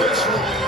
Chris Williams.